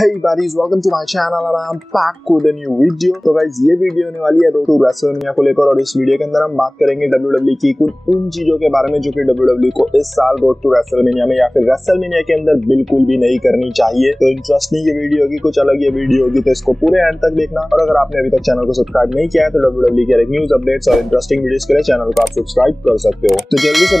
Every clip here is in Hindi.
Hey buddies, welcome to my channel and I'm back with a new video. तो गाइज़ ये वीडियो होने वाली है रोड टू रेसलमेनिया को लेकर और इस वीडियो के अंदर हम बात करेंगे WWE की कुछ उन चीज़ों के बारे में जो कि WWE को इस साल रोड टू रेसलमेनिया में या फिर रेसलमेनिया के अंदर बिल्कुल भी नहीं करनी चाहिए। तो इंटरेस्टिंग ये वीडियो होगी कुछ अलग ये वीडियो होगी तो इसको पूरे एंड तक देखना। और अगर आपने अभी तक चैनल को सब्सक्राइब नहीं किया है तो WWE के न्यूज़ अपडेट्स और इंटरेस्टिंग वीडियो के लिए चैनल को आप सब्सक्राइब कर सकते हो। तो जल्दी से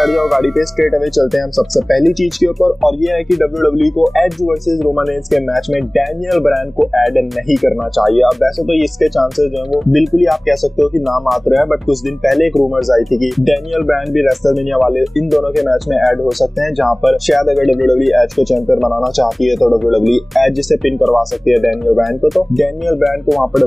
बैठ जाओ गाड़ी पे स्ट्रेट अवे चलते हैं हम सबसे पहली चीज़ के ऊपर। और ये है कि डब्ल्यू को एज वर्सेज रोमन के मैच में डैनियल ब्रांड को ऐड नहीं करना चाहिए। अब वैसे तो इसके चांसेस जो है वो बिल्कुल ही आप कह सकते हो कि नाम आते हैं बट कुछ दिन पहले एक रूमर्स आई थी कि डैनियल ब्रांड भी रेस्टलमेनिया वाले इन दोनों के मैच में ऐड हो सकते हैं, जहाँ पर शायद अगर डब्ल्यू एच को चैंपियन बनाना चाहती है तो डब्ल्यू एच से पिन करवा सकती है डैनियल ब्रांड को। तो डैनियल ब्रांड को वहाँ पर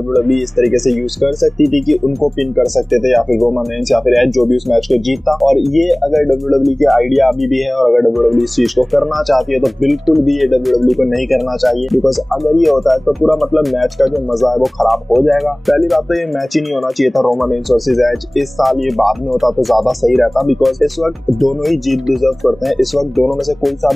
डब्ल्यू इस तरीके से यूज़ कर सकती थी कि उनको पिन कर सकते थे, या फिर रोमन रेंस या फिर एच जो भी उस मैच को जीतता। और ये अगर डब्ल्यू डब्ल्यू की आइडिया अभी भी है, और अगर डब्ल्यू डब्ल्यू इस चीज़ को करना चाहती है तो बिल्कुल भी ये डब्ल्यू को नहीं करना चाहिए बिकॉज़ अगर ये होता है तो पूरा मतलब मैच का जो मज़ा है वो खराब हो जाएगा। पहली बात तो ये मैच ही नहीं होना चाहिए था रोमन रेंस वर्सेज एज इस साल ये बाद में होता तो ज़्यादा सही रहता बिकॉज़ इस वक्त दोनों ही जीत डिजर्व करते हैं। इस वक्त दोनों में से कोई सा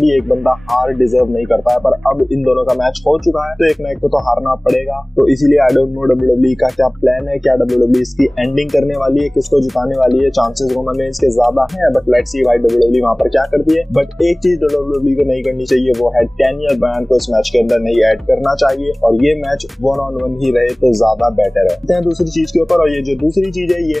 भी एक बंदा हार डिजर्व नहीं करता है, पर अब इन दोनों का मैच हो चुका है तो एक ना एक को तो हारना पड़ेगा। तो इसीलिए आई डोंट नो डब्ल्यू का क्या प्लान है, क्या डब्ल्यू इसकी एंडिंग करने वाली है, किसको जिताने वाली है। चांसेस रोमन रेंस के ज़्यादा है बट लेट्स सी भाई डब्ल्यू वहाँ पर क्या करती है। बट एक चीज़ डब्ल्यू को नहीं करनी चाहिए, वो है टेनियर ब्रांड को इस मैच के अंदर नहीं ऐड करना चाहिए और ये मैच वन ऑन वन ही रहे तो ज़्यादा बेटर है। दूसरी चीज़ के ऊपर और ये जो दूसरी चीज़ है, ये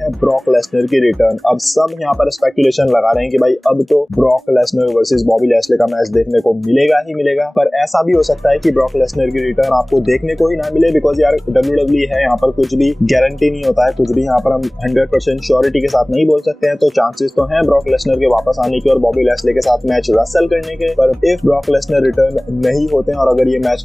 है ब्रॉक लेसनर की रिटर्न अब सब यहाँ पर स्पेकुलेशन लगा रहे हैं कि भाई अब तो Brock Lesnar versus Bobby Lashley का मैच देखने को मिलेगा ही मिलेगा। पर ऐसा भी हो सकता है कि ब्रॉक लेसनर की रिटर्न आपको देखने को ही ना मिले बिकॉज़ यार डब्ल्यू है, यहाँ पर कुछ भी गारंटी नहीं होता है, कुछ भी यहाँ पर हम हंड्रेड परसेंट के साथ नहीं बोल सकते हैं। तो चांसेस तो है ब्रॉक लेसनर के वापस आने के और बॉबी लेसले के साथ मैच रसल करने के। पर इफ़ ब्रॉक लेसनर रिटर्न नहीं होते हैं और अगर ये मैच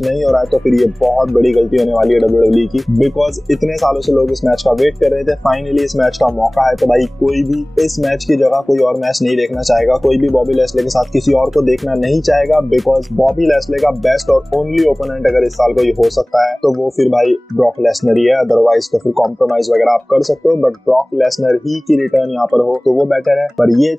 नहीं हो रहा है तो फिर ये बहुत बड़ी गलती होने वाली है WWE की। बिकॉज़ इतने सालों से लोग इस मैच का वेट कर रहे थे। फाइनली इस मैच का मौका है तो भाई कोई भी इस मैच की जगह कोई और मैच नहीं देखना चाहेगा। कोई भी बॉबी लेसले के साथ किसी और को देखना नहीं चाहेगा बिकॉज़ बॉबी लेसले का बेस्ट और ओनली ओपोनेंट अगर इस साल कोई हो सकता है तो वो फिर भाई ब्रॉक लेसनर ही है। अदरवाइज़ तो फिर कॉम्प्रोमाइज वगैरह आप कर सकते हो बट ब्रॉक लेसनर ही की रिटर्न यहाँ पर हो तो वो बेटर है। पर ये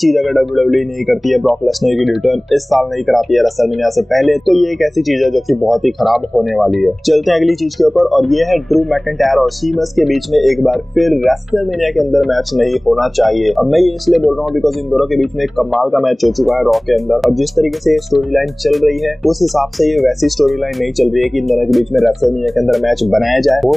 चीज़ अगर डब्ल्यू नहीं करती है ब्रॉक लेसनर की रिटर्न इस साल नहीं कराती है रसलमिनिया से पहले तो ये एक ऐसी चीज़ है जो की बहुत ही खराब होने वाली है। चलते हैं अगली चीज़ के ऊपर और ये है ड्रू मैकेंटायर और सीमस के बीच में एक बार फिर रेस्टलमेनिया के अंदर मैच नहीं होना चाहिए। अब मैं ये इसलिए बोल रहा हूँ बिकॉज़ इन दोनों के बीच में एक कमाल का मैच हो चुका है रॉ के अंदर और जिस तरीके से स्टोरी लाइन चल रही है, उस हिसाब से ये वैसी स्टोरी लाइन नहीं चल रही है कि इन दोनों के बीच में रेस्टलमेनिया के अंदर मैच बनाया जाए। हो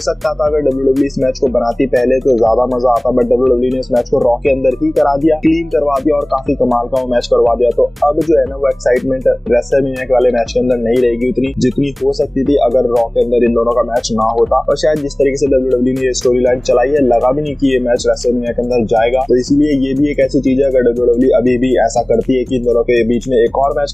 सकता था अगर डब्ल्यू इस मैच को बनाती पहले तो ज़्यादा मज़ा आता बट डब्ल्यू ने इस मैच को रॉ के अंदर ही करा दिया क्लीन करवा दिया और काफ़ी कमाल का वो मैच करवा दिया। तो अब जो है ना, वो एक्साइटमेंट रेस्टलमेनिया के वाले मैच के अंदर नहीं रहेगी उतनी जितनी हो सकती थी अगर रॉ के अंदर इन दोनों का मैच ना होता। और शायद जिस तरीके से डब्ल्यू ने स्टोरी लाइन चलाई है, लगा भी नहीं कि ये मैच रेसलमेनिया के अंदर जाएगा। तो इसीलिए ये भी एक ऐसी चीज़ है, अगर डब्ल्यू अभी भी ऐसा करती है कि इन दोनों के बीच में एक और मैच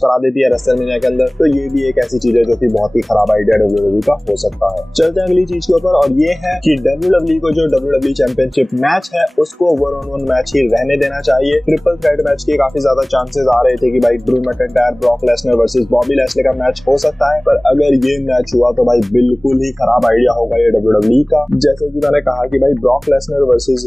करा देती है रेसलमेनिया के अंदर तो ये भी एक ऐसी चीज़ है जो की बहुत ही खराब आइडिया डब्ल्यू का हो सकता है। चलते हैं अगली चीज़ के ऊपर, और ये है कि डब्ल्यू को जो डब्ल्यू चैंपियनशिप मैच है, उसको वन ऑन वन मैच ही रहने देना चाहिए। ट्रिपल थ्रेड मैच के काफ़ी ज़्यादा चांसेस आ रहे थे कि भाई Drew McIntyre Brock Lesnar versus Bobby Lashley का मैच हो सकता है। पर अगर ये मैच हुआ तो भाई बिल्कुल ही खराब आइडिया होगा ये डब्ल्यू का। जैसे कि मैंने कहा कि भाई Brock Lesnar versus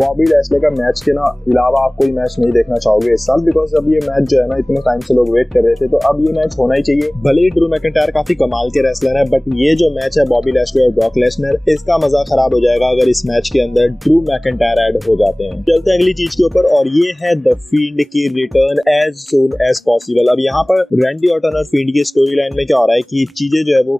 Bobby Lashley का मैच के ना अलावा आप कोई मैच नहीं देखना चाहोगे इस साल बिकॉज़ अब ये मैच जो है ना इतने टाइम से लोग वेट कर रहे थे तो अब ये मैच होना ही चाहिए। भले ही ड्रू मैकेंटायर काफ़ी कमाल के रेसलर है बट ये जो मैच है बॉबी लेसले और ब्रॉक लेसनर इसका मज़ा खराब हो जाएगा अगर इस मैच के अंदर ड्रू मैकेंटायर एड हो जाते हैं। चलते अगली चीज़ के ऊपर, और ये है द फ़ील्ड की return as soon as possible अब यहाँ पर रैंडी ऑटन और फ़ील्ड की स्टोरी लाइन में क्या हो रहा है कि चीज़ें जो है, वो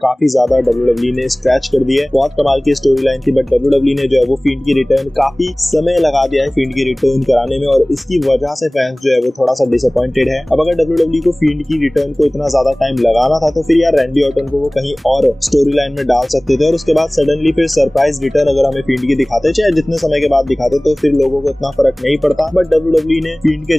काफ़ी ज़्यादा डब्ल्यू ने स्क्रैच कर दी है। बहुत कमाल की स्टोरी लाइन थी बट डब्ल्यू ने जो है वो फ़ील्ड की रिटर्न काफ़ी समय लगा दिया है फ़ील्ड की रिटर्न कराने में और इसकी वजह से फैंस जो है वो थोड़ा सा डिसअपॉइंटेड है। अब अगर WWE को फ़ील्ड की रिटर्न को इतना ज़्यादा टाइम लगाना था तो फिर यार रैंडी ऑटन को वो कहीं और स्टोरी लाइन में डाल सकते थे और उसके बाद सडनली फिर सरप्राइज़ रिटर्न अगर हमें फ़ील्ड की दिखाते, चाहे जितने समय के बाद दिखाते तो फिर लोगों को इतना फ़र्क नहीं पड़ता। बट डब्ल्यू ने फ़ील्ड के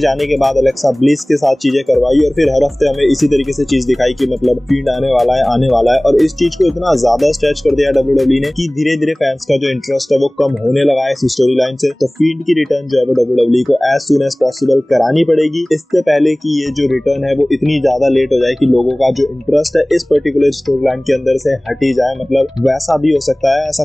जाने के बाद अलेक्सा ब्लिस के साथ चीज़ें करवाई और फिर हर हफ़्ते हमें इसी तरीके से चीज़ दिखाई कि मतलब फ़ील्ड आने वाला है, आने वाला है। और इस चीज़ को इतना ज़्यादा स्ट्रेच कर दिया डब्ल्यू डब्ल्यू ने कि धीरे धीरे फैंस का जो इंटरेस्ट है वो कम होने लगा है इस स्टोरी लाइन से। तो फ़ील्ड की रिटर्न जो है वो डब्ल्यू को एज सुन एज पॉसिबल करानी पड़ेगी। इससे पहले कि ये जो रिटर्न है वो इतनी ज़्यादा लेट हो जाए कि लोगों का जो इंटरेस्ट है इस पर्टिकुलर स्टोरी लाइन के अंदर से हटी जाए। मतलब वैसा भी हो सकता है, ऐसा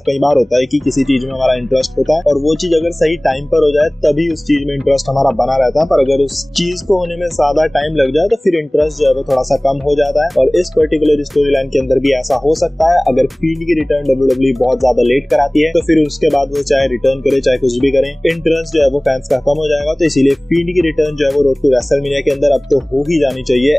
कई बार होता है कि किसी चीज़ में हमारा इंटरेस्ट होता है और वो चीज़ अगर सही टाइम पर हो जाए, तभी उस चीज़ में इंटरेस्ट हमारा बना रहता है। पर अगर उस चीज़ को होने में ज़्यादा टाइम लग जाए तो फिर इंटरेस्ट जो है वो थोड़ा सा कम हो जाता है। और इस पर्टिकुलर स्टोरी लाइन के अंदर अंदर भी ऐसा हो सकता है। अगर फ़ील्ड की रिटर्न डब्ल्यू बहुत ज़्यादा लेट कराती है तो फिर उसके बाद वो चाहे रिटर्न करे, चाहे कुछ भी करें इंटरेस्ट जो है वो फैंस का कम हो जाएगा। तो इसीलिए फ़ील्ड की रिटर्न जो है वो रोड टू रेसलमेनिया के अंदर अब तो हो ही जानी चाहिए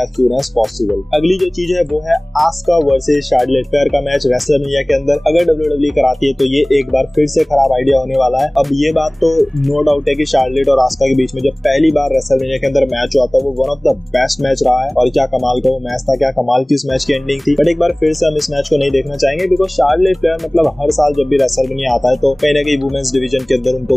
एज सुन एज पॉसिबल अगली जो चीज़ है वो है आस्का वर्सेज शार्लेट फेयर का मैच रेसलमेनिया के अंदर। अगर डब्ल्यू कराती है तो ये एक बार फिर से खराब आइडिया होने वाला है। अब ये बात तो नो डाउट है कि शार्लेट और आस्का के बीच में जब पहली बार रेसलमेनिया के अंदर मैच हुआ था, वो one of the best match रहा है। और क्या कमाल का वो मैच था, क्या कमाल की इस मैच की एंडिंग थी। बट एक बार फिर से हम इस मैच को नहीं देखना चाहेंगे बिकॉज़ शार्लेट प्लेयर मतलब हर साल जब भी रेसलमेनिया आता है तो कहीं ना कहीं वुमेन्स डिवीज़न के अंदर उनको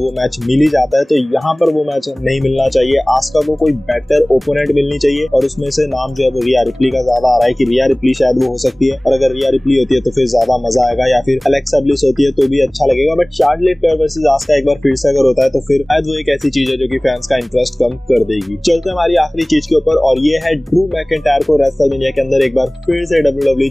वो मैच मिल ही जाता है। तो यहाँ पर वो मैच नहीं मिलना चाहिए। आस्का को कोई बेटर ओपोनेंट मिलनी चाहिए और उसमें से नाम जो है वो रिया रिप्ली का ज़्यादा आ रहा है कि रिया रिप्ली शायद वो हो सकती है। और अगर रिया रिप्ली होती है तो फिर ज़्यादा मज़ा आएगा या फिर अलेक्सा ब्लिस होती है तो भी अच्छा लगेगा। But Charlotte Flair versus Asuka एक बार फिर से अगर होता है तो फिर शायद वो एक ऐसी चीज़ है जो कि फैंस का इंटरेस्ट कम कर देगी। चलते हमारी आखिरी चीज़ के ऊपर, और ये है ड्रू मैकेंटायर को रेसलमेनिया के अंदर एक बार फिर से डब्ल्यू डब्ल्यू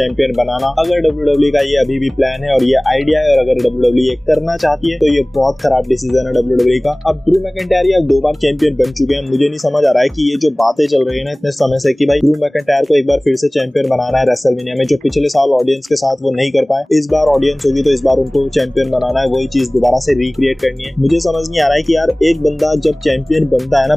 चैंपियन बनाना। अगर डब्ल्यू का ये अभी भी प्लान है और ये आइडिया है और अगर WWE ये करना चाहती है तो ये बहुत खराब डिसीज़न है WWE का। अब ड्रू मैकेंटायर दो बार चैंपियन बन चुके हैं। मुझे नहीं समझ आ रहा है कि ये जो बातें चल रही है ना इतने समय से कि भाई ड्रू मैकेंटायर को एक बार फिर से चैंपियन बनाना है रेसलमेनिया में, जो पिछले साल ऑडियंस के साथ वो नहीं कर पाए। इस बार ऑडियंस होगी तो इस बार उनको चैंपियन बनाना है। वही चीज़ दोबारा से रिक्रिएट करनी है। मुझे समझ नहीं आ रहा है कि यार एक बंदा जब चैंपियन बनता है ना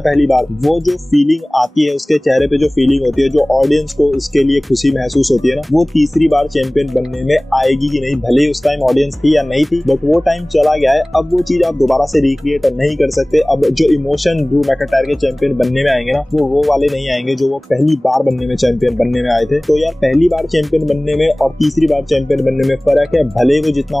पहली बार, वो जो फीलिंग आती है, उसके चेहरे पे जो फीलिंग होती है, जो ऑडियंस को उसके लिए खुशी महसूस होती है ना, वो तीसरी बार चैंपियन बनने में आएगी कि नहीं, भले ही उस टाइम ऑडियंस थी या नहीं थी बट वो टाइम चला गया है। अब वो चीज़ आप दोबारा से रिक्रिएट नहीं कर सकते। अब जो इमोशन ड्रू मैकेटायर के चैंपियन बनने में आएँगे ना, वो वो वाले नहीं आएँगे जो वो पहली बार बनने में चैंपियन बनने में आए थे। तो यार, पहली बार चैंपियन बनने में और तीसरी बार चैंपियन बनने में फ़र्क है। भले वो जितना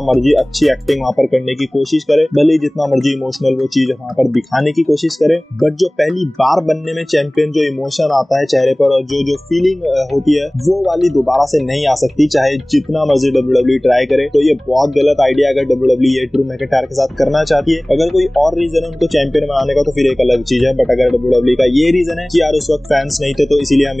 मर्ज़ी अच्छी एक्टिंग वहाँ पर करने की कोशिश करे, भले जितना मर्ज़ी इमोशनल वो चीज़ वहाँ पर दिखाने की कोशिश करे बट जो पहली बार बनने में चैंपियन जो इमोशन आता है चेहरे पर और जो जो फीलिंग होती है, वो वाली दोबारा से नहीं आ सकती, चाहे जितना मर्ज़ी डब्ल्यू ट्राई करे। तो ये बहुत गलत आइडिया अगर डब्ल्यू ये ट्रू मैकेटायर के साथ करना चाहती है। अगर कोई और रीजन है उनको चैंपियन बनाने का तो फिर एक अलग चीज़ है। बट अगर डब्ल्यू का ये रीजन है कि यार उस वक्त फैंस नहीं थे तो इसीलिए हम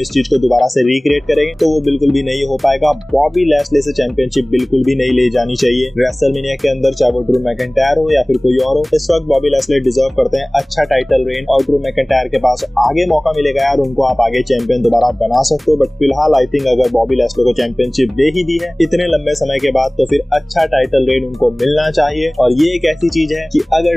इस चीज़ को दोबारा से रिक्रिएट करेंगे तो वो बिल्कुल भी नहीं हो पाएगा। बॉबी लेसले से चैंपियनशिप बिल्कुल भी नहीं ले जानी चाहिए। रेसलमेनिया के अंदर चाहे वो ड्रू मैकेंटायर हो या फिर कोई और हो, इस वक्त बॉबी लेसले डिजर्व करते हैं अच्छा टाइटल रेन और ड्रू मैकेंटायर के पास आगे मौका मिलेगा यार, उनको आप आगे चैंपियन दोबारा बना सकते हो। बट फ़िलहाल आई थिंक अगर बॉबी लैसले को चैंपियनशिप दे ही दी है। इतने लंबे समय के बाद तो फिर अच्छा टाइटल रेन उनको मिलना चाहिए। और ये एक ऐसी चीज़ है कि अगर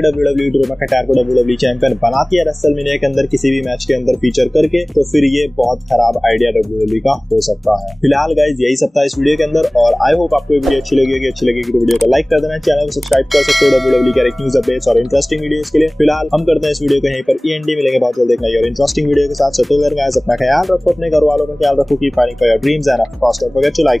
डब्ल्यू डब्ल्यू ड्रू मैकेंटायर को डब्ल्यू डब्ल्यू चैंपियन बनाती है रेसलमेनिया के अंदर किसी भी मैच के अंदर फीचर करके तो फिर ये बहुत खराब आइडिया डब्ल्यू डब्ल्यू का हो सकता है। फ़िलहाल गाइज़ यही था इस वीडियो के अंदर और आई होप आपको वीडियो अच्छी लगेगी अच्छी लगेगी तो वीडियो को लाइक कर देना। चैनल को सब्सक्राइब कर सकते हो डब्ल्यू डब्ल्यू के न्यूज़ अपडेट्स और इंटरेस्टिंग वीडियो के लिए। फ़िलहाल हम करते हैं इस वीडियो को यहीं पर ई मिलेंगे। बहुत जल्द देखना और इंटरेस्टिंग वीडियो के साथ। सतुल अपना ख्याल रखो, अपने घर वालों का ख्याल रखो की for your dreams and of course forget to like,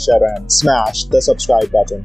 share, and smash the subscribe button.